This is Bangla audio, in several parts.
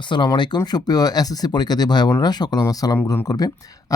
আসসালামু আলাইকুম। সুপ্রিয় এসএসসি পরীক্ষার্থী ভাই বোনেরা, সকল আমার সালাম গ্রহণ করবে।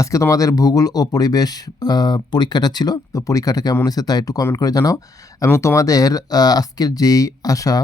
আজকে তোমাদের ভূগোল ও পরিবেশ পরীক্ষাটা ছিল, তো পরীক্ষাটা কেমন হয়েছে তা একটু কমেন্ট করে জানাও। এবং তোমাদের আজকের যেই আশা,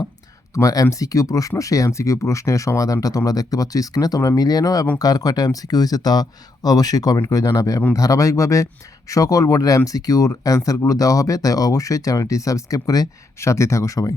তোমার এমসিকিউ প্রশ্ন, সেই এমসিকিউ প্রশ্নের সমাধানটা তোমরা দেখতে পাচ্ছ স্ক্রিনে। তোমরা মিলিয়ে নাও এবং কার কয়টা এমসিকিউ হয়েছে তা অবশ্যই কমেন্ট করে জানাবে। এবং ধারাবাহিকভাবে সকল বোর্ডের এমসিকিউর অ্যান্সারগুলো দেওয়া হবে, তাই অবশ্যই চ্যানেলটি সাবস্ক্রাইব করে সাথে থাকো সবাই।